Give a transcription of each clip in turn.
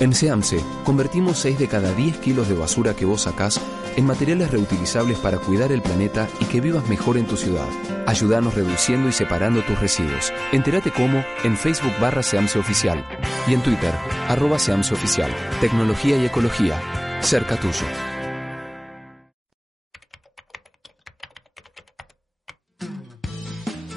En SEAMSE, convertimos 6 de cada 10 kilos de basura que vos sacás en materiales reutilizables para cuidar el planeta y que vivas mejor en tu ciudad. Ayúdanos reduciendo y separando tus residuos. Entérate cómo en Facebook barra SEAMSE Oficial y en Twitter, arroba SEAMSE Oficial. Tecnología y ecología, cerca tuyo.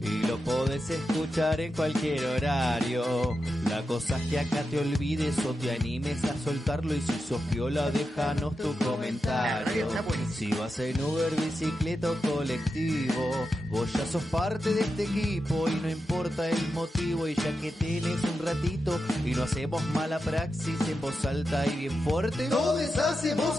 Y lo podés escuchar en cualquier horario. La cosa es que acá te olvides o te animes a soltarlo y si sos viola déjanos tu comentario. Si vas en Uber, bicicleta o colectivo, vos ya sos parte de este equipo y no importa el motivo y ya que tenés un ratito y no hacemos mala praxis en voz alta y bien fuerte. Todos hacemos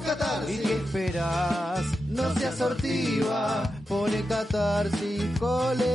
catarsis. ¿Y qué esperás? No seas sortiva, pone catarsis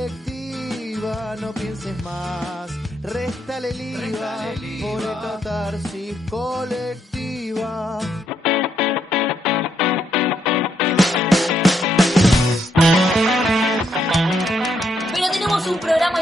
colectiva, no pienses más, réstale el IVA, pone catarsis colectiva.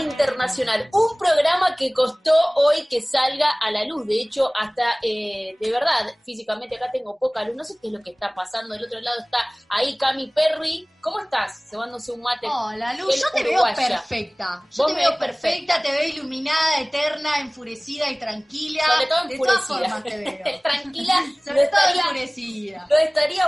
Internacional, un programa que costó hoy que salga a la luz. De hecho, hasta eh, de verdad, físicamente acá tengo poca luz. No sé qué es lo que está pasando. Del otro lado está ahí Cami Perry. ¿Cómo estás? Cebándose un mate. Hola, Luz, yo te veo perfecta. Yo te veo perfecta, te veo iluminada, eterna, enfurecida y tranquila. Sobre todo De todas enfurecida. formas te veo. Tranquila, Sobre todo estaría, enfurecida. lo estaría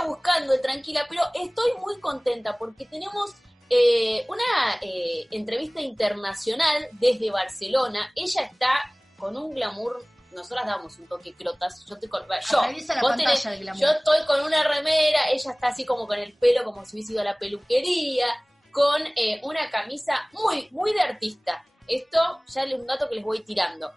buscando, tranquila, pero estoy muy contenta porque tenemos eh, una eh, entrevista internacional desde Barcelona. Ella está con un glamour. Nosotras damos un toque crotas. Yo estoy con. Yo, vos tenés- yo estoy con una remera, ella está así como con el pelo, como si hubiese ido a la peluquería, con eh, una camisa muy, muy de artista. Esto ya es un dato que les voy tirando.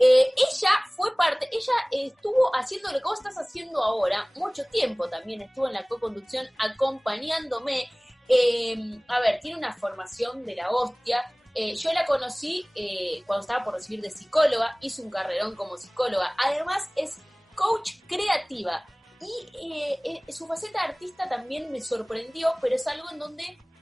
Eh, ella fue parte, ella estuvo haciendo lo que vos estás haciendo ahora, mucho tiempo también estuvo en la co-conducción acompañándome. Eh, a ver, tiene una formación de la hostia. Eh, yo la conocí eh, cuando estaba por recibir de psicóloga, hizo un carrerón como psicóloga. Además es coach creativa. Y eh, su faceta artista también me sorprendió, pero es algo en donde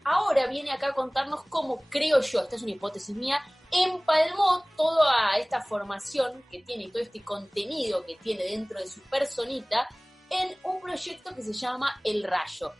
ahora viene acá a contarnos cómo creo yo, esta es una hipótesis mía, empalmó toda esta formación que tiene y todo este contenido que tiene dentro de su personita en un proyecto que se llama El Rayo.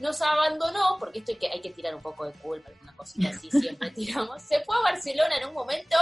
Nos abandonó, porque esto hay que, hay que tirar un poco de culpa, alguna cosita así siempre tiramos. Se fue a Barcelona en un momento,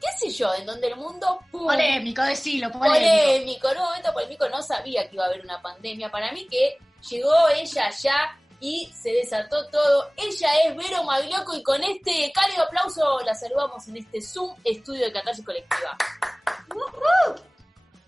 qué sé yo, en donde el mundo ¡pum! Polémico, decilo, polémico. polémico, en un momento polémico no sabía que iba a haber una pandemia. Para mí que llegó ella allá y se desató todo. Ella es Vero Maglioco y con este cálido aplauso la saludamos en este Zoom estudio de catarsis colectiva.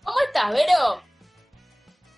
¿Cómo estás, Vero?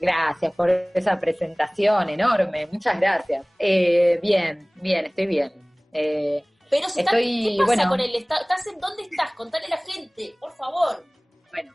Gracias por esa presentación enorme, muchas gracias. Eh, bien, bien, estoy bien. Eh, Pero Estoy- ¿qué pasa bueno. con el estado? ¿Estás en dónde estás? Contale a la gente, por favor. bueno,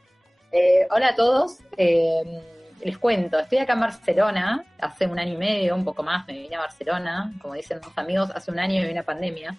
eh, hola a todos. Eh, les cuento, estoy acá en Barcelona, hace un año y medio, un poco más, me vine a Barcelona, como dicen los amigos, hace un año y una pandemia.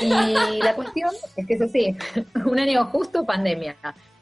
Y la cuestión es que es así, un año justo pandemia.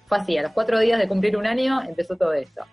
Fue así, a los cuatro días de cumplir un año empezó todo esto.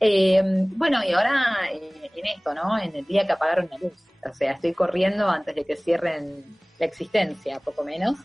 Eh, bueno, y ahora eh, en esto, ¿no? En el día que apagaron la luz. O sea, estoy corriendo antes de que cierren la existencia, poco menos.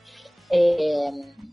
Eh,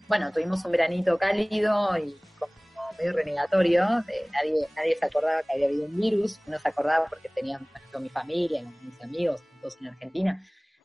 bueno, tuvimos un veranito cálido y como medio renegatorio. eh, nadie, nadie se acordaba que había habido un virus. No se acordaba porque tenían toda mi familia, mis amigos, todos en Argentina.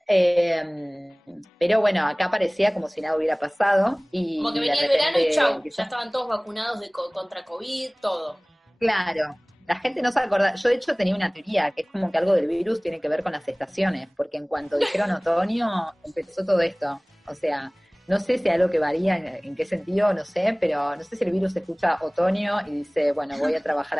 Eh, pero bueno, acá parecía como si nada hubiera pasado. Y Como que venía el verano y chau, ya estaban todos vacunados de co- contra COVID, todo. Claro, la gente no se acuerda. Yo de hecho tenía una teoría que es como que algo del virus tiene que ver con las estaciones, porque en cuanto dijeron otoño empezó todo esto. O sea, no sé si algo que varía en, en, qué sentido, no sé, pero no sé si el virus escucha otoño y dice, bueno, voy a trabajar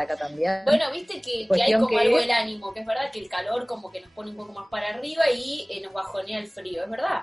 acá también. Bueno, viste que, que hay como algo del ánimo, que es verdad que el calor como que nos pone un poco más para arriba y eh, nos bajonea el frío, es verdad.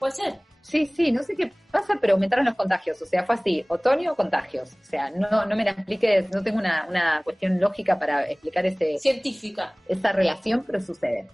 Puede ser. Sí, sí, no sé qué pasa, pero aumentaron los contagios. O sea, fue así, otoño, contagios. O sea, no, no me la expliques, no tengo una, una cuestión lógica para explicar ese... Científica. Esa relación, pero sucede.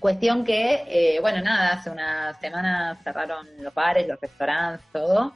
Cuestión que, eh, bueno, nada, hace una semana cerraron los bares, los restaurantes, todo,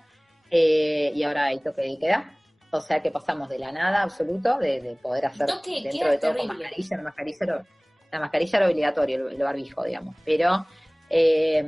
eh, y ahora hay toque de queda. O sea que pasamos de la nada absoluto, de, de poder hacer Toque de dentro de todo terrible. con mascarilla, la mascarilla, era- la mascarilla era obligatorio, el, el barbijo, digamos. Pero eh,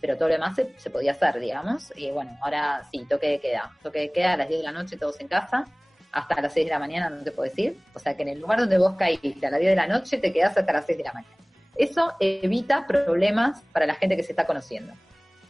pero todo lo demás se, podía hacer, digamos. Y bueno, ahora sí, toque de queda. Toque de queda a las 10 de la noche, todos en casa. Hasta las 6 de la mañana no te puedes ir. O sea que en el lugar donde vos caíste a las 10 de la noche, te quedás hasta las 6 de la mañana. Eso evita problemas para la gente que se está conociendo.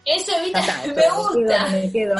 Eso está, me gusta. Me quedo,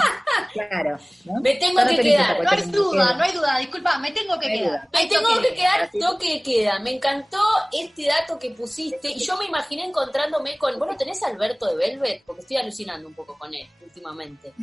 claro. ¿no? Me tengo no que tenés quedar. No hay duda, quedo. no hay duda. Disculpa, me tengo que No quedar. duda. Me tengo que quedar toque de queda. Me encantó este dato que pusiste y yo me imaginé encontrándome con, bueno, ¿tenés a Alberto de Velvet? Porque estoy alucinando un poco con él últimamente.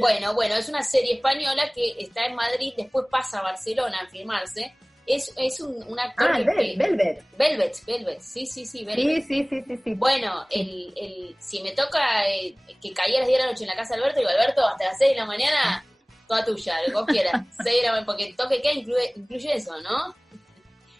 Bueno, bueno, es una serie española que está en Madrid, después pasa a Barcelona a filmarse. Es, es un, un actor Ah, que- Vel- Velvet. Velvet, Velvet, sí, sí, sí, Velvet. Sí, sí, sí, sí, sí. Bueno, el, el, si me toca eh, que caía a las 10 de la noche en la casa de Alberto, digo, Alberto, hasta las 6 de la mañana, toda tuya, lo que vos quieras. 6 de la mañana, porque toque que incluye, incluye eso, ¿no?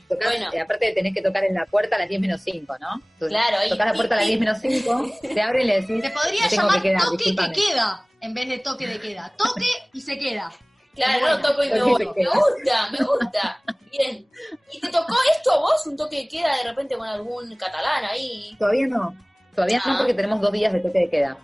Tocás, Bueno. eh, aparte tenés que tocar en la puerta a las 10 menos 5, ¿no? Entonces, Claro, y- tocás la puerta a las y- 10 menos 5, te abren y le decís, Se podría "Me tengo llamar que quedar, toque discúlpame". que queda en vez de toque de queda. Toque y se queda. Claro, no toco y me voy. Me gusta, me gusta. Bien. ¿Y te tocó esto a vos? ¿Un toque de queda de repente con algún catalán ahí? Todavía no. Todavía Ah. no porque tenemos dos días de toque de queda.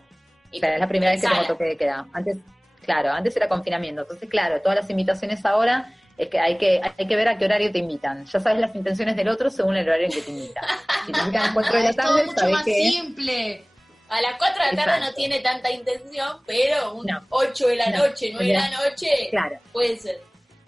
Y O sea, es la primera vez que tengo toque de queda. Antes, claro, antes era confinamiento. Entonces, claro, todas las invitaciones ahora es que hay que hay que ver a qué horario te invitan. Ya sabes las intenciones del otro según el horario en que te invitan. Si te invitan a las 4 de la es todo tarde, mucho sabés más que simple. A las 4 de la tarde Exacto. no tiene tanta intención, pero un No. 8 de la No. noche, 9 de la noche, claro, puede ser.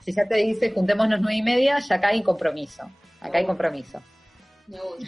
si ya te dice juntémonos nueve y media, ya acá hay compromiso. Acá hay compromiso.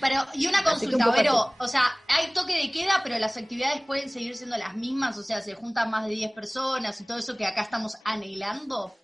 Pero, y una consulta, Vero, o sea, hay toque de queda, pero las actividades pueden seguir siendo las mismas, o sea, se juntan más de 10 personas y todo eso que acá estamos anhelando.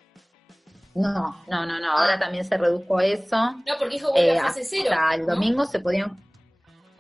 No, no, no, no. Ahora también se redujo eso. No, porque dijo Eh, a fase cero. hasta el ¿no? domingo se podían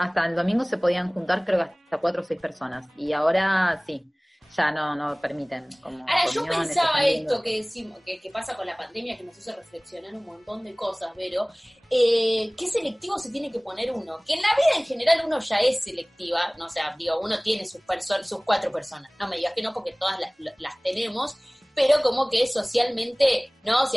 hasta el domingo se podían juntar creo que hasta cuatro o seis personas y ahora sí ya no no permiten como Ahora, yo pensaba esto que decimos, que, que pasa con la pandemia, que nos hizo reflexionar un montón de cosas, Vero. Eh, ¿Qué selectivo se tiene que poner uno? Que en la vida en general uno ya es selectiva, no o sea, digo, uno tiene sus personas, sus cuatro personas. No me digas que no, porque todas las, las tenemos, pero como que socialmente, no, si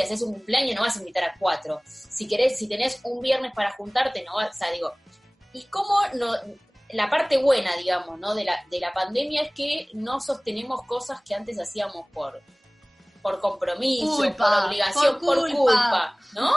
haces un cumpleaños no vas a invitar a cuatro. Si querés, si tenés un viernes para juntarte, no vas, o sea, digo, ¿y cómo no, la parte buena, digamos, ¿no? De la, de la pandemia es que no sostenemos cosas que antes hacíamos por, por compromiso, Culpa, por obligación, por por culpa. ¿no?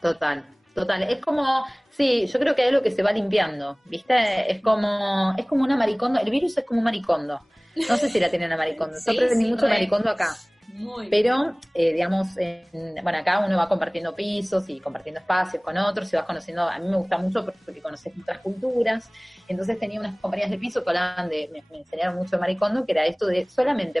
total total es como sí yo creo que hay algo que se va limpiando viste es como es como una maricondo el virus es como un maricondo no sé si la tienen a maricondo Sí, yo aprendí sí, mucho re. maricondo acá Muy. Pero, eh, digamos, en- bueno, acá uno va compartiendo pisos y compartiendo espacios con otros y vas conociendo, a mí me gusta mucho porque conoces otras culturas. Entonces tenía unas compañías de piso que hablaban de, me, me enseñaron mucho de Maricondo, que era esto de solamente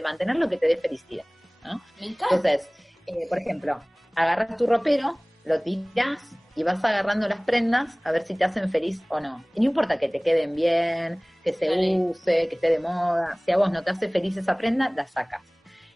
mantener lo que te dé felicidad. ¿no? Entonces, eh, por ejemplo, agarras tu ropero, lo tirás y vas agarrando las prendas a ver si te hacen feliz o no. Y no importa que te queden bien, que se use, que esté de moda. Si a vos no te hace feliz esa prenda, la sacas.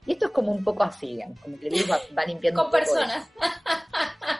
Y esto es como un poco así, digamos, como que el virus va, va limpiando. Con personas.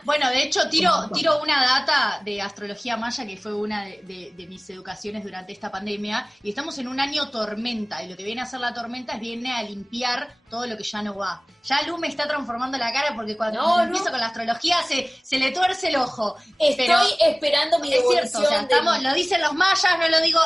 Bueno, de hecho, tiro, tiro una data de astrología maya que fue una de, de- de mis educaciones durante esta pandemia. Y estamos en un año tormenta. Y lo que viene a hacer la tormenta es viene a limpiar todo lo que ya no va. Ya Lu me está transformando la cara porque cuando No, empiezo no. con la astrología se, se le tuerce el ojo. Estoy Pero esperando mi es devolución. cierto, o sea, estamos, lo dicen los mayas, no lo digo.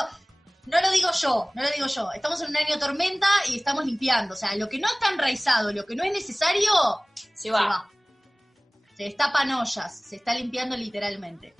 No lo digo yo, no lo digo yo. Estamos en un año tormenta y estamos limpiando. O sea, lo que no está enraizado, lo que no es necesario, Se se va. va. Se destapan ollas, se está limpiando literalmente.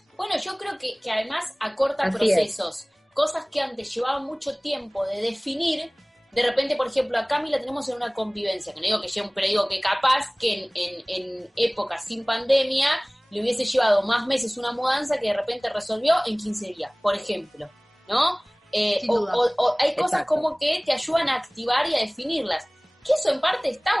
Bueno, yo creo que, que además acorta Así procesos. Cosas que antes llevaban mucho tiempo de definir. De repente, por ejemplo, a Cami la tenemos en una convivencia, que no digo que lleve, pero digo que capaz que en, en, en épocas sin pandemia le hubiese llevado más meses una mudanza que de repente resolvió en 15 días, por ejemplo, ¿no? Eh, o, hay cosas como que te ayudan a activar y a definirlas. Que eso en parte está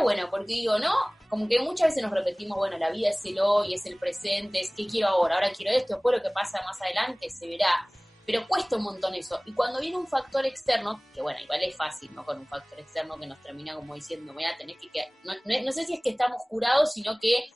bueno, porque digo, ¿no? Como que muchas veces nos repetimos, bueno, la vida es el hoy, es el presente, es qué quiero ahora, ahora quiero esto, después lo que pasa más adelante se verá. Pero cuesta un montón eso. Y cuando viene un factor externo, que bueno, igual es fácil, ¿no? Con un factor externo que nos termina como diciendo, a tener que... No, no sé si es que estamos curados, sino que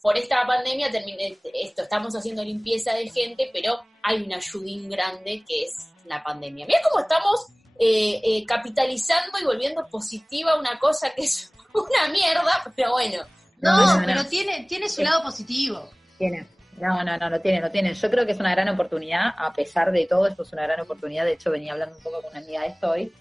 por esta pandemia terminé esto, estamos haciendo limpieza de gente, pero hay un ayudín grande que es la pandemia. Mira cómo estamos eh, eh, capitalizando y volviendo positiva una cosa que es una mierda, pero bueno. No, pero tiene, tiene su lado positivo. Tiene. No, no, no, lo tiene, lo tiene. Yo creo que es una gran oportunidad, a pesar de todo, esto es una gran oportunidad. De hecho, venía hablando un poco con una amiga de esto hoy.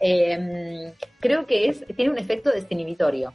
Em, creo que es, tiene un efecto desinhibitorio.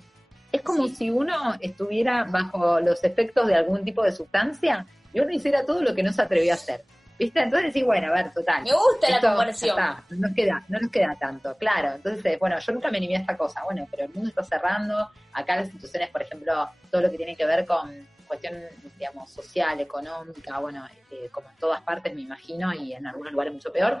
Es como si uno estuviera bajo los efectos de algún tipo de sustancia y uno hiciera todo lo que no se atrevió a hacer. ¿Viste? Entonces decís, bueno, a ver, total. Me gusta la comparación. no, nos queda, no nos queda tanto, claro. Entonces, bueno, yo nunca me animé a esta cosa. Bueno, pero el mundo está cerrando. Acá las instituciones, por ejemplo, todo lo que tiene que ver con cuestión, digamos, social, económica, bueno, este, como en todas partes me imagino, y en algunos lugares mucho peor,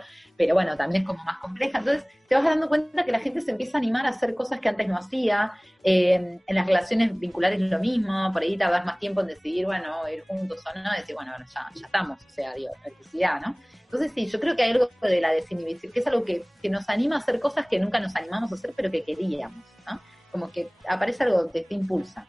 pero bueno, también es como más compleja. Entonces, te vas dando cuenta que la gente se empieza a animar a hacer cosas que antes no hacía. Eh, en las relaciones vinculares lo mismo, por ahí tardas más tiempo en decidir, bueno, ir juntos o no, decir, bueno, ya, ya estamos, o sea, digo, felicidad, ¿no? Entonces sí, yo creo que hay algo de la desinhibición, que es algo que, que nos anima a hacer cosas que nunca nos animamos a hacer, pero que queríamos, ¿no? Como que aparece algo que te impulsa.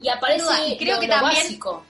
Y aparece creo que también, básico.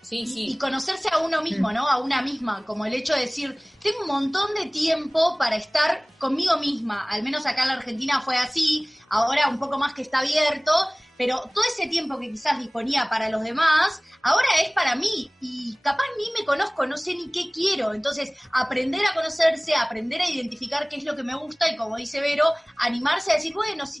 Sí, sí. Y conocerse a uno mismo, ¿no? A una misma, como el hecho de decir, tengo un montón de tiempo para estar conmigo misma, al menos acá en la Argentina fue así, ahora un poco más que está abierto, pero todo ese tiempo que quizás disponía para los demás, ahora es para mí y capaz ni me conozco, no sé ni qué quiero, entonces aprender a conocerse, aprender a identificar qué es lo que me gusta y como dice Vero, animarse a decir, bueno, si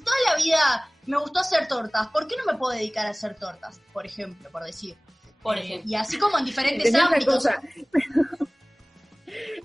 toda la vida me gustó hacer tortas, ¿por qué no me puedo dedicar a hacer tortas? Por ejemplo, por decir. Por ejemplo. Y así como en diferentes ámbitos.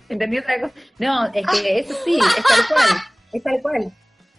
Entendí otra cosa. No, es que eso sí, es tal cual, es tal cual.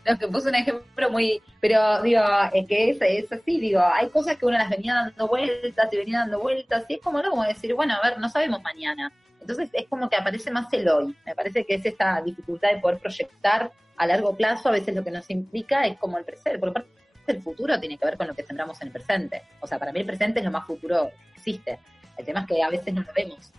No, que puse un ejemplo muy, pero digo, es que es, es así, digo, hay cosas que uno las venía dando vueltas y venía dando vueltas, y es como, ¿no? como decir, bueno, a ver, no sabemos mañana. Entonces es como que aparece más el hoy. Me parece que es esta dificultad de poder proyectar a largo plazo, a veces lo que nos implica es como el presente, porque parte el futuro tiene que ver con lo que sembramos en el presente. O sea, para mí el presente es lo más futuro que existe. El tema es que a veces no lo vemos.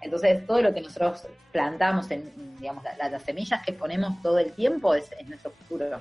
Entonces, todo lo que nosotros plantamos en, digamos, las, semillas que ponemos todo el tiempo es, nuestro futuro.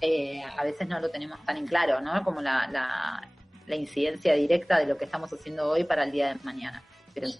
Eh, a veces no lo tenemos tan en claro, ¿no? Como la, la incidencia directa de lo que estamos haciendo hoy para el día de mañana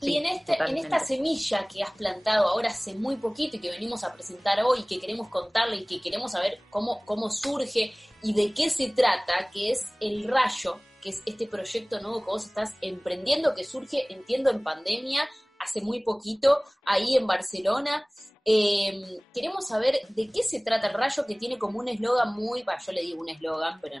y, en, este, en esta semilla que has plantado ahora hace muy poquito y que venimos a presentar hoy, que queremos contarle y que queremos saber cómo, cómo surge y de qué se trata, que es el rayo, que es este proyecto nuevo que vos estás emprendiendo, que surge, entiendo, en pandemia, hace muy poquito, ahí en Barcelona. Eh, queremos saber de qué se trata el rayo, que tiene como un eslogan muy, yo le digo un eslogan, pero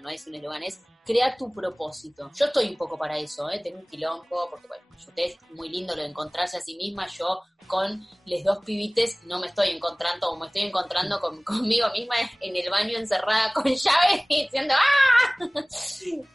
no es un eslogan, es crea tu propósito. Yo estoy un poco para eso, ¿eh? tengo un quilombo, porque bueno, usted es muy lindo lo de encontrarse a sí misma, yo con los dos pibites no me estoy encontrando, como me estoy encontrando conmigo misma en el baño encerrada con llaves y diciendo ¡ah!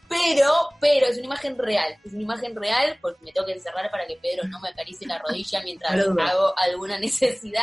Pero, pero es una imagen real, es una imagen real porque me tengo que encerrar para que Pedro no me acaricie la rodilla mientras hago alguna necesidad.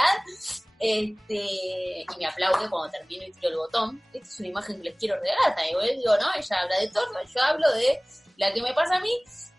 Este, y me aplaude cuando termino y tiro el botón. Esta es una imagen que les quiero regalar. Y digo, no, ella habla de todo, yo hablo de la que me pasa a mí.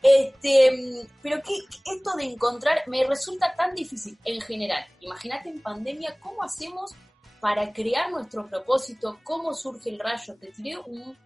Este, pero que esto de encontrar me resulta tan difícil en general. Imagínate en pandemia cómo hacemos para crear nuestro propósito, cómo surge el rayo. Te tiré un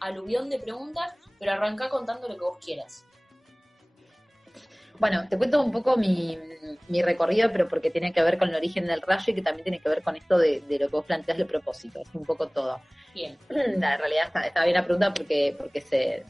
aluvión de preguntas, pero arranca contando lo que vos quieras. Bueno, te cuento un poco mi, recorrido, pero porque tiene que ver con el origen del rayo y que también tiene que ver con esto de, lo que vos planteas de propósito, es un poco todo. Bien. En realidad está, bien la pregunta porque, porque se,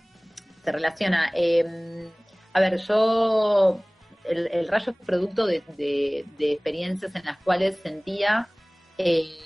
se relaciona. Em, a ver, yo, el, rayo es producto de, experiencias en las cuales sentía eh,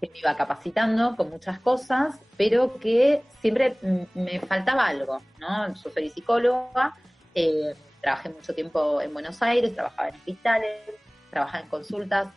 que me iba capacitando con muchas cosas, pero que siempre me faltaba algo, ¿no? Yo soy psicóloga. Eh, trabajé mucho tiempo en Buenos Aires, trabajaba en hospitales, trabajaba en consultas,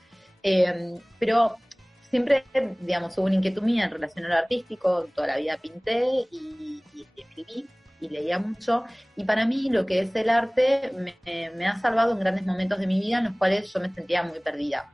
eh, pero siempre, digamos, hubo una inquietud mía en relación a lo artístico, toda la vida pinté y, escribí y leía mucho, y para mí lo que es el arte me, ha salvado en grandes momentos de mi vida en los cuales yo me sentía muy perdida.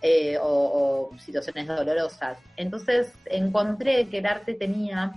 eh, o, situaciones dolorosas. Entonces encontré que el arte tenía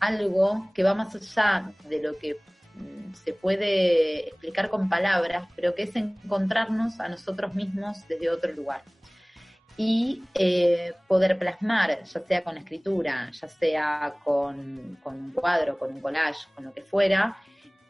algo que va más allá de lo que se puede explicar con palabras, pero que es encontrarnos a nosotros mismos desde otro lugar. Y eh, poder plasmar, ya sea con escritura, ya sea con, un cuadro, con un collage, con lo que fuera,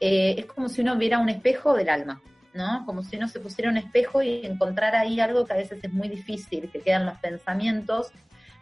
eh, es como si uno viera un espejo del alma. ¿no? Como si uno se pusiera un espejo y encontrar ahí algo que a veces es muy difícil, que quedan los pensamientos,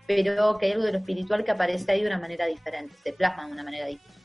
pero que hay algo de lo espiritual que aparece ahí de una manera diferente, se plasma de una manera distinta.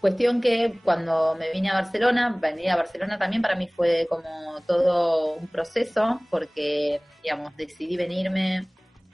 Cuestión que cuando me vine a Barcelona, venir a Barcelona también para mí fue como todo un proceso, porque, digamos, decidí venirme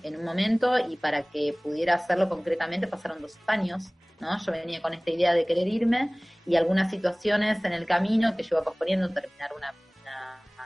en un momento y para que pudiera hacerlo concretamente pasaron dos años ¿no? Yo venía con esta idea de querer irme y algunas situaciones en el camino que yo iba posponiendo, terminar una,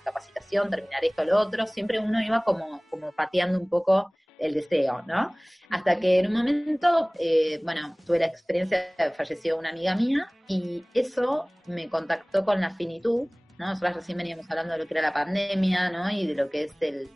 capacitación, terminar esto o lo otro, siempre uno iba como, como pateando un poco el deseo, ¿no? Hasta que en un momento, eh, bueno, tuve la experiencia, falleció una amiga mía y eso me contactó con la finitud, ¿no? Nosotros recién veníamos hablando de lo que era la pandemia, ¿no? Y de lo que es el,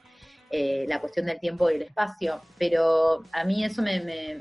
eh, la cuestión del tiempo y el espacio, pero a mí eso me,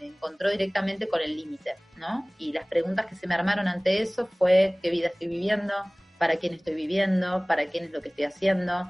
encontró directamente con el límite, ¿no? Y las preguntas que se me armaron ante eso fue qué vida estoy viviendo, para quién estoy viviendo, para quién es lo que estoy haciendo,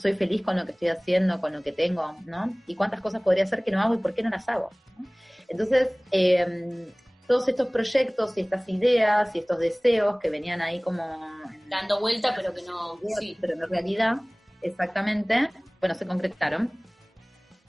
soy feliz con lo que estoy haciendo, con lo que tengo, ¿no? Y cuántas cosas podría hacer que no hago y por qué no las hago. Entonces, em, todos estos proyectos y estas ideas y estos deseos que venían ahí como... Dando vuelta, pero que no... Sí. Pero en realidad, exactamente, bueno, se concretaron.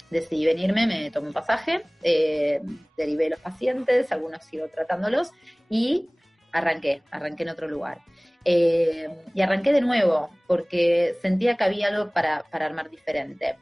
Decidí venirme, me tomé un pasaje, eh, derivé los pacientes, algunos sigo tratándolos y arranqué, arranqué en otro lugar. Eh, y arranqué de nuevo porque sentía que había algo para, armar diferente.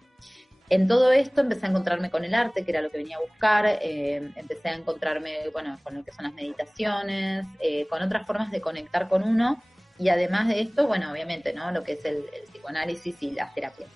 En todo esto empecé a encontrarme con el arte, que era lo que venía a buscar, eh, empecé a encontrarme, bueno, con lo que son las meditaciones, con otras formas de conectar con uno, y además de esto, bueno, obviamente, ¿no? Lo que es el, psicoanálisis y las terapias.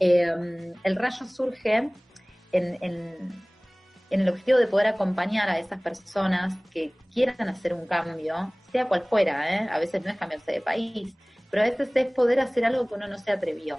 El rayo surge en, el objetivo de poder acompañar a esas personas que quieran hacer un cambio, sea cual fuera, ¿eh? a veces no es cambiarse de país, pero a veces es poder hacer algo que uno no se atrevió.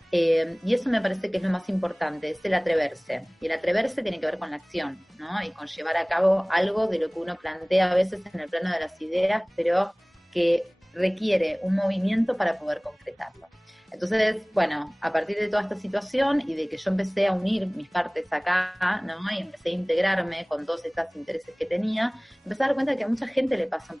Em, y eso me parece que es lo más importante, es el atreverse. Y el atreverse tiene que ver con la acción, ¿no? Y con llevar a cabo algo de lo que uno plantea a veces en el plano de las ideas, pero que requiere un movimiento para poder concretarlo. Entonces, bueno, a partir de toda esta situación y de que yo empecé a unir mis partes acá, ¿no? Y empecé a integrarme con todos estos intereses que tenía, empecé a dar cuenta que a mucha gente le pasa un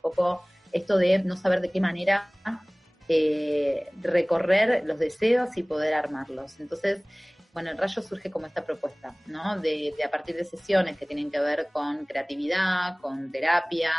poco esto de no saber de qué manera eh, recorrer los deseos y poder armarlos. Entonces, bueno, el rayo surge como esta propuesta, ¿no? De, a partir de sesiones que tienen que ver con creatividad, con terapia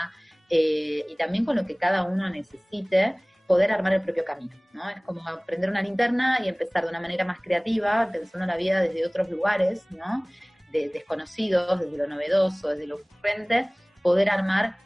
eh, y también con lo que cada uno necesite poder armar el propio camino, ¿no? Es como prender una linterna y empezar de una manera más creativa, pensando la vida desde otros lugares, ¿no? De, desconocidos, desde lo novedoso, desde lo ocurrente, poder armar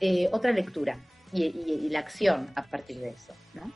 eh, otra lectura y, la acción a partir de eso, ¿no?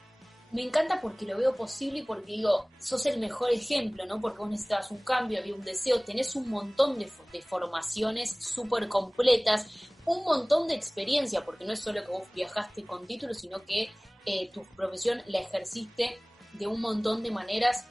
Me encanta porque lo veo posible y porque digo, sos el mejor ejemplo, ¿no? Porque vos necesitabas un cambio, había un deseo, tenés un montón de, formaciones súper completas, un montón de experiencia, porque no es solo que vos viajaste con títulos, sino que eh, tu profesión la ejerciste de un montón de maneras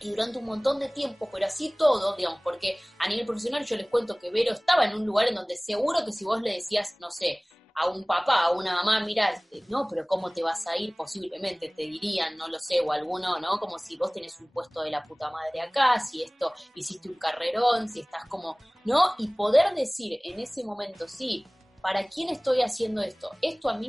y durante un montón de tiempo, pero así todo, digamos, porque a nivel profesional yo les cuento que Vero estaba en un lugar en donde seguro que si vos le decías, no sé, a un papá, a una mamá, mira, este, no, pero ¿cómo te vas a ir? Posiblemente te dirían, no lo sé, o alguno, ¿no? Como si vos tenés un puesto de la puta madre acá, si esto, hiciste un carrerón, si estás como, ¿no? Y poder decir en ese momento, sí, ¿para quién estoy haciendo esto? Esto a mí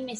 me,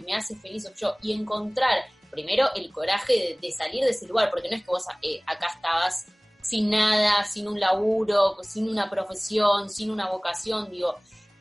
me, hace feliz yo, y encontrar primero el coraje de, salir de ese lugar, porque no es que vos eh, acá estabas sin nada, sin un laburo, sin una profesión, sin una vocación, digo,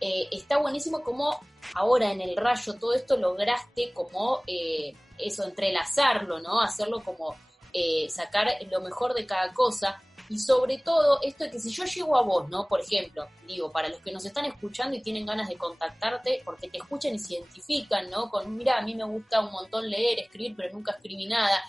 eh, está buenísimo como ahora en el rayo todo esto lograste como eh, eso, entrelazarlo, ¿no? Hacerlo como eh, sacar lo mejor de cada cosa. Y sobre todo, esto de que si yo llego a vos, ¿no? Por ejemplo, digo, para los que nos están escuchando y tienen ganas de contactarte, porque te escuchan y se identifican, ¿no? Con, mira, a mí me gusta un montón leer, escribir, pero nunca escribí nada.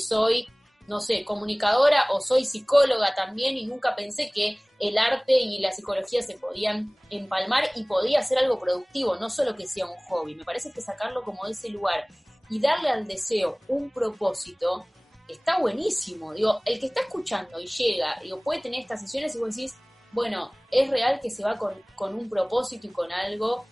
soy no sé, comunicadora o soy psicóloga también y nunca pensé que el arte y la psicología se podían empalmar y podía ser algo productivo, no solo que sea un hobby. Me parece que sacarlo como de ese lugar y darle al deseo un propósito, está buenísimo. Digo, el que está escuchando y llega, digo, puede tener estas sesiones y vos decís, bueno, es real que se va con, con un propósito y con algo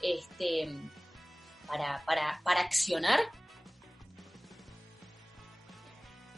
este, para, para, para accionar.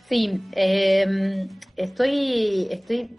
Sí, eh, estoy, estoy,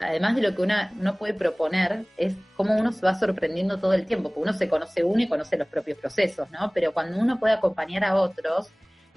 además de lo que uno no puede proponer, es cómo uno se va sorprendiendo todo el tiempo, porque uno se conoce uno y conoce los propios procesos, ¿no? Pero cuando uno puede acompañar a otros,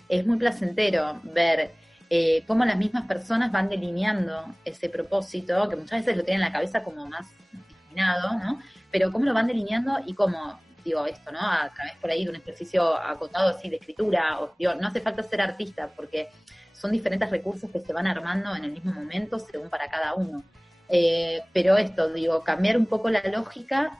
es muy placentero ver eh, cómo las mismas personas van delineando ese propósito, que muchas veces lo tienen en la cabeza como más discriminado, ¿no? Pero cómo lo van delineando y cómo digo, esto, ¿no? A través por ahí de un ejercicio acotado así de escritura, o, digo, no hace falta ser artista, porque son diferentes recursos que se van armando en el mismo momento según para cada uno. Eh, pero esto, digo, cambiar un poco la lógica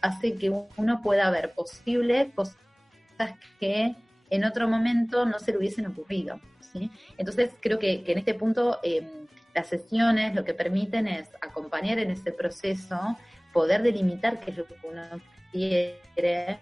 hace que uno pueda ver posible cosas que en otro momento no se le hubiesen ocurrido. Entonces, creo que, en este punto eh, las sesiones lo que permiten es acompañar en ese proceso, poder delimitar qué es lo que uno quiere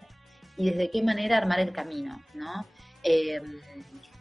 y desde qué manera armar el camino, ¿no? Eh,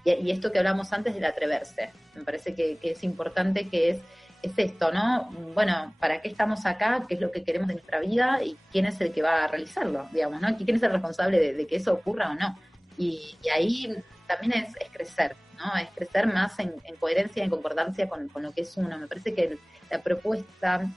y, esto que hablamos antes del atreverse, me parece que, es importante que es, es esto, ¿no? Bueno, ¿para qué estamos acá? ¿Qué es lo que queremos de nuestra vida? ¿Y quién es el que va a realizarlo, digamos, ¿no? ¿Quién es el responsable de, que eso ocurra o no? Y, ahí también es, crecer, ¿no? Es crecer más en, coherencia, en concordancia con, lo que es uno. Me parece que la propuesta,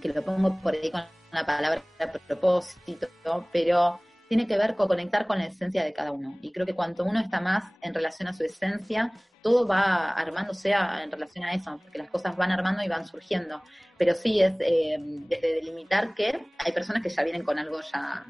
que lo pongo por ahí con la palabra propósito, pero tiene que ver con conectar con la esencia de cada uno. Y creo que cuanto uno está más en relación a su esencia, todo va armándose en relación a eso, porque las cosas van armando y van surgiendo. Pero sí es eh, desde delimitar que hay personas que ya vienen con algo ya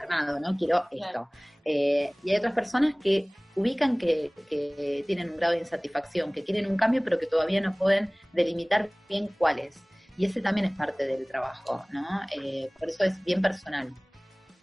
armado, ¿no? Quiero esto. Eh, y hay otras personas que ubican que, que tienen un grado de insatisfacción, que quieren un cambio, pero que todavía no pueden delimitar bien cuál es. Y ese también es parte del trabajo, ¿no? Eh, por eso es bien personal.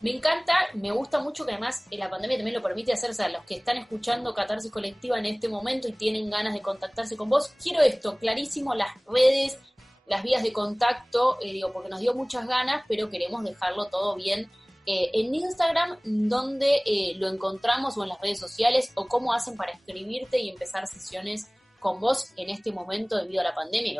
Me encanta, me gusta mucho que además la pandemia también lo permite hacer, o sea, los que están escuchando Catarsis Colectiva en este momento y tienen ganas de contactarse con vos, quiero esto, clarísimo, las redes, las vías de contacto, eh, digo, porque nos dio muchas ganas, pero queremos dejarlo todo bien eh, en Instagram, donde eh, lo encontramos o en las redes sociales, o cómo hacen para escribirte y empezar sesiones con vos en este momento debido a la pandemia, y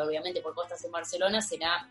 obviamente por estás en Barcelona será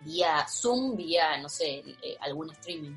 vía Zoom, vía, no sé, algún streaming.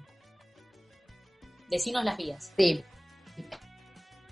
Decinos las vías. Sí.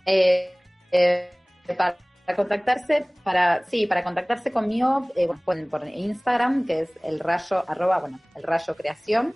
Eh, eh, para, contactarse, para, sí, para contactarse conmigo, eh, pueden por Instagram, que es el rayo, arroba, bueno, el rayo creación.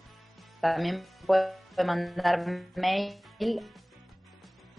También puede mandar mail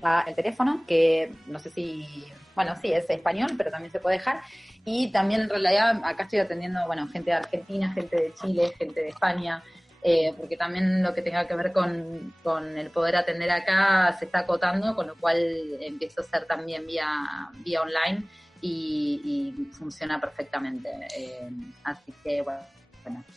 a el teléfono, que no sé si, bueno, sí, es español, pero también se puede dejar. Y también en realidad acá estoy atendiendo, bueno, gente de Argentina, gente de Chile, gente de España, eh, porque también lo que tenga que ver con, el poder atender acá se está acotando, con lo cual empiezo a hacer también vía, vía online y, funciona perfectamente. Eh, así que, bueno,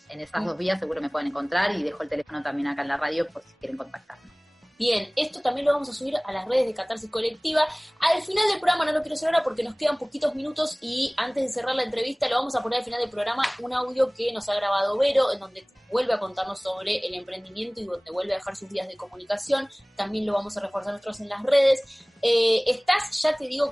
en esas dos vías seguro me pueden encontrar y dejo el teléfono también acá en la radio por si quieren contactarme. Bien, esto también lo vamos a subir a las redes de Catarsis Colectiva. Al final del programa, no lo quiero hacer ahora porque nos quedan poquitos minutos y antes de cerrar la entrevista lo vamos a poner al final del programa un audio que nos ha grabado Vero, en donde vuelve a contarnos sobre el emprendimiento y donde vuelve a dejar sus vías de comunicación. También lo vamos a reforzar nosotros en las redes. Eh, estás, ya te digo,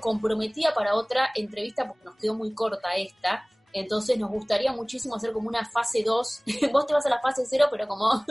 comprometida para otra entrevista porque nos quedó muy corta esta. Entonces nos gustaría muchísimo hacer como una fase 2. vos te vas a la fase 0, pero como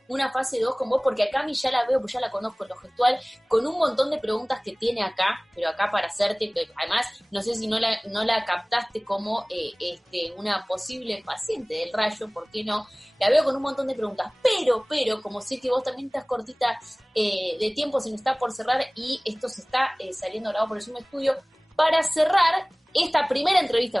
una fase 2 con vos, porque acá a mí ya la veo, pues ya la conozco en lo gestual, con un montón de preguntas que tiene acá, pero acá para hacerte, además, no sé si no la, no la captaste como eh, este, una posible paciente del rayo, ¿por qué no? La veo con un montón de preguntas, pero, pero, como sé que vos también estás cortita eh, de tiempo, se nos está por cerrar y esto se está eh, saliendo grabado por el Zoom Estudio, para cerrar esta primera entrevista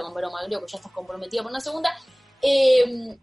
con Vero Maglio, que ya estás comprometida por una segunda,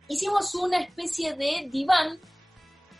hicimos una especie de diván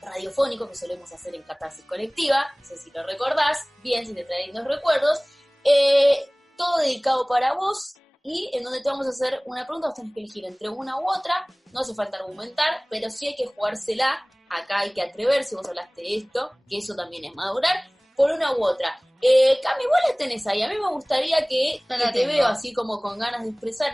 radiofónico que solemos hacer en Catarsis Colectiva, no sé si lo recordás, bien, si te trae los recuerdos, eh, todo dedicado para vos y en donde te vamos a hacer una pregunta, vos tenés que elegir entre una u otra, no hace falta argumentar, pero sí hay que jugársela, acá hay que atreverse, vos hablaste de esto, que eso también es madurar, por una u otra. Eh, Cami, vos la tenés ahí, a mí me gustaría que, te veo así como con ganas de expresar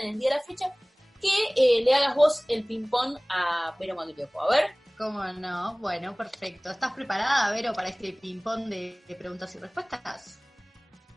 en el día de la fecha, que eh, le hagas vos el ping-pong a Pero Maglioco. A ver, ¿Cómo no? Bueno, perfecto. ¿Estás preparada, Vero, para este ping-pong de, preguntas y respuestas?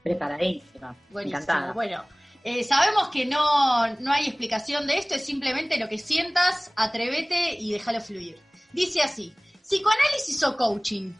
Preparadísima. Buenísimo. Bueno, eh, sabemos que no, no hay explicación de esto, es simplemente lo que sientas, atrévete y déjalo fluir. Dice así, psicoanálisis o coaching.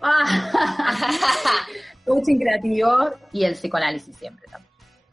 coaching creativo y el psicoanálisis siempre también.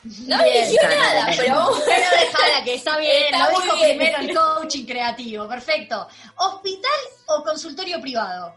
No dije nada, pero bueno, dejala que está bien, lo dijo primero el coaching creativo, perfecto. ¿Hospital o consultorio privado?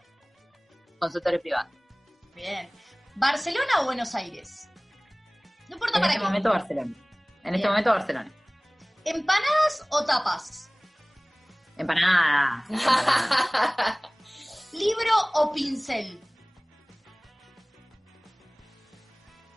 Consultorio privado. Bien. ¿Barcelona o Buenos Aires? No importa para este qué. En este momento Barcelona. En este momento Barcelona. ¿Empanadas o tapas? Empanadas. ¿Libro o pincel?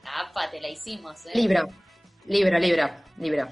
Tapa, te la hicimos, ¿eh? Libro. Libro, libro, libro.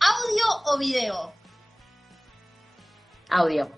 ¿Audio o video? Audio.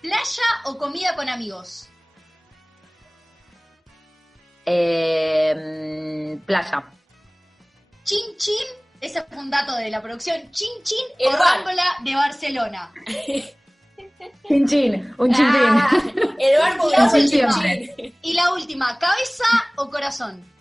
¿Playa o comida con amigos? Eh, playa. Chin Chin, ese fue un dato de la producción. Chin Chin el o de Barcelona. Chin Chin, un chin chin. Ah, el barco chin. Y la última, ¿cabeza o corazón?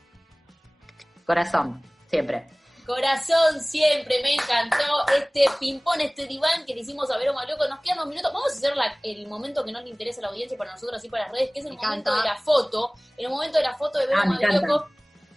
Corazón, siempre. Corazón siempre, me encantó este ping-pong, este diván que le hicimos a Vero Maloco. Nos quedan dos minutos. Vamos a hacer el momento que no le interesa a la audiencia para nosotros y para las redes, que es el momento de la foto. En el momento de la foto de Vero ah,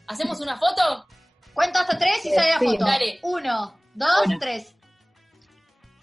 ¿Hacemos una foto? Cuento hasta tres y sale la foto. Dale. Uno, dos, tres.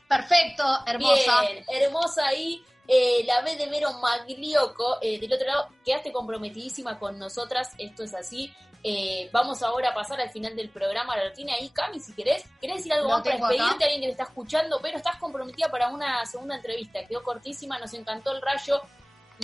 Perfecto, hermosa. Bien, hermosa ahí. Eh, la vez de Vero Maglioco, eh, del otro lado, quedaste comprometidísima con nosotras, esto es así. Eh, vamos ahora a pasar al final del programa. La tiene ahí, Cami, si querés. ¿Querés decir algo más para despedirte a alguien que te está escuchando? Pero estás comprometida para una segunda entrevista. Quedó cortísima, nos encantó el rayo,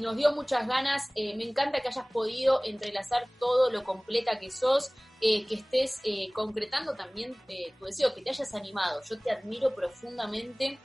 nos dio muchas ganas. Eh, me encanta que hayas podido entrelazar todo lo completa que sos, eh, que estés concretando también tu deseo, que te hayas animado. Yo te admiro profundamente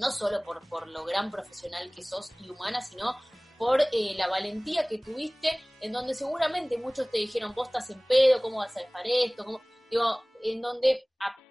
no solo por, por lo gran profesional que sos y humana, sino por eh, la valentía que tuviste, en donde seguramente muchos te dijeron, vos estás en pedo, ¿cómo vas a dejar esto? Digo, en donde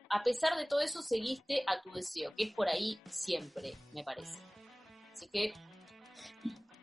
a, pesar de todo eso seguiste a tu deseo, que es por ahí siempre, me parece. Así que...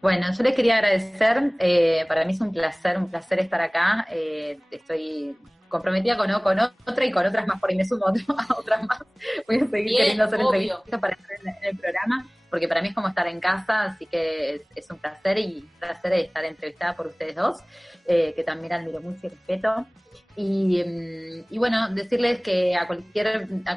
Bueno, yo les quería agradecer, eh, para mí es un placer, un placer estar acá, eh, estoy comprometida con, con otra y con otras más, por ahí me sumo a otras más. Voy a seguir queriendo hacer entrevistas para estar en, el programa, porque para mí es como estar en casa, así que es, un placer y un placer estar entrevistada por ustedes dos, eh, que también admiro mucho y respeto. Y, mm, y, bueno, decirles que a cualquier a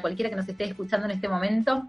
cualquiera que nos esté escuchando en este momento,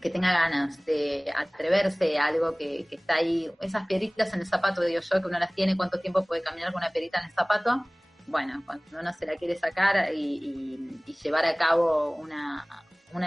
que tenga ganas de atreverse a algo que, que, está ahí, esas piedritas en el zapato, digo yo, que uno las tiene, cuánto tiempo puede caminar con una piedrita en el zapato, bueno, cuando uno se la quiere sacar y, llevar a cabo una,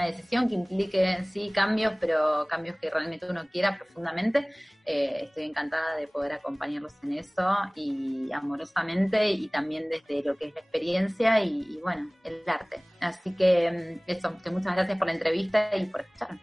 decisión que implique sí cambios, pero cambios que realmente uno quiera profundamente, eh, estoy encantada de poder acompañarlos en eso y amorosamente y también desde lo que es la experiencia y, bueno, el arte. Así que mm, eso, muchas gracias por la entrevista y por escucharme.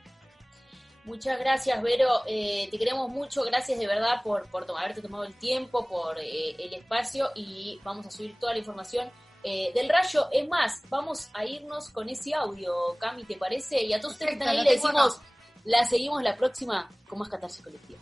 Muchas gracias, Vero. Eh, te queremos mucho. Gracias de verdad por, por haberte tomado el tiempo, por eh, el espacio y vamos a subir toda la información eh, del rayo. Es más, vamos a irnos con ese audio, Cami, ¿te parece? Y a todos ustedes que están ahí le decimos, la seguimos la próxima con más catarsis colectiva.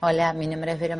Hola, mi nombre es Vero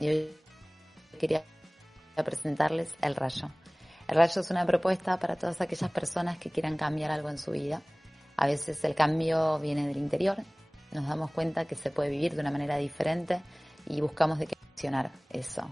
y hoy quería a presentarles El Rayo. El Rayo es una propuesta para todas aquellas personas que quieran cambiar algo en su vida. A veces el cambio viene del interior, nos damos cuenta que se puede vivir de una manera diferente y buscamos de qué accionar eso.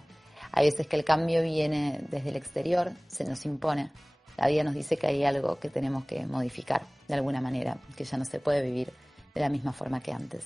Hay veces que el cambio viene desde el exterior, se nos impone. La vida nos dice que hay algo que tenemos que modificar de alguna manera, que ya no se puede vivir de la misma forma que antes.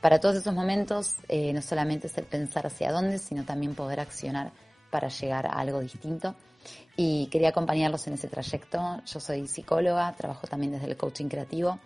Para todos esos momentos, eh, no solamente es el pensar hacia dónde, sino también poder accionar para llegar a algo distinto. Y quería acompañarlos en ese trayecto. Yo soy psicóloga, trabajo también desde el coaching creativo,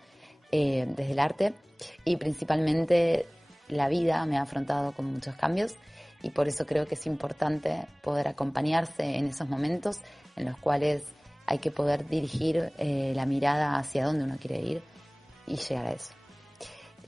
eh, desde el arte y principalmente la vida me ha afrontado con muchos cambios y por eso creo que es importante poder acompañarse en esos momentos en los cuales hay que poder dirigir eh, la mirada hacia dónde uno quiere ir y llegar a eso.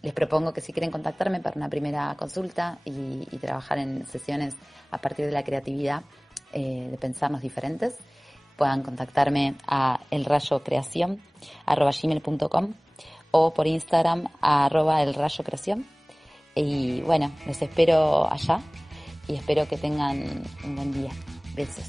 Les propongo que si quieren contactarme para una primera consulta y, trabajar en sesiones a partir de la creatividad, eh, de pensarnos diferentes, puedan contactarme a elrayocreación.com o por Instagram a arroba elrayocreación. Y bueno, les espero allá y espero que tengan un buen día. Besos.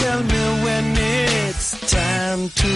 tell me when it's time to.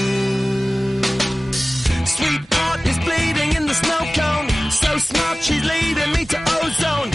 Sweetheart is bleeding in the snow cone. So smart she's leading me to ozone.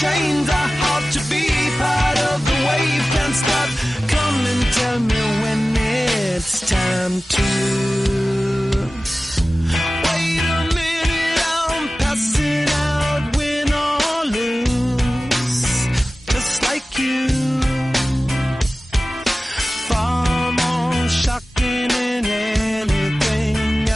Chains are hard to be part of the wave, can't stop. Come and tell me when it's time to.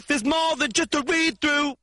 Life is more than just a read through.